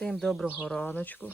Всім доброго раночку.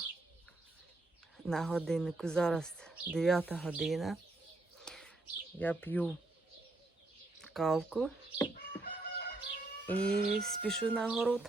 На годиннику зараз 9 година. Я п'ю кавку і спішу на город.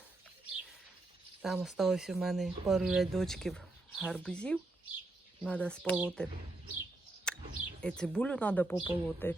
Там осталось у мене пару рядочків гарбузів. Треба сполоти. І цибулю треба пополоти.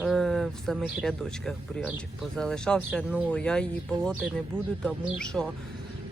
Е, в самих рядочках бур'янчик позалишався. Ну, я її полоти не буду, тому що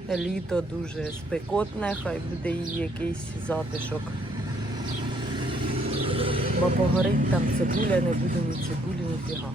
літо дуже спекотне, хай буде її якийсь затишок. Бо погорить там цибуля, не буде ні цибулі, ні фіга.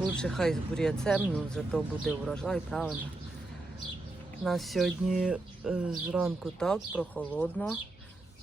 Лучше хай з бур'яцем, ну зато буде урожай, правильно. У нас сьогодні е, зранку так прохолодно,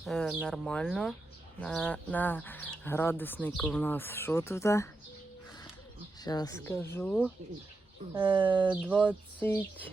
е, нормально. На, на градуснику в нас що тут? Зараз скажу. Е, 20,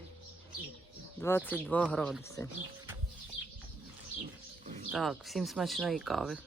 22 градуси. Так, всім смачної кави.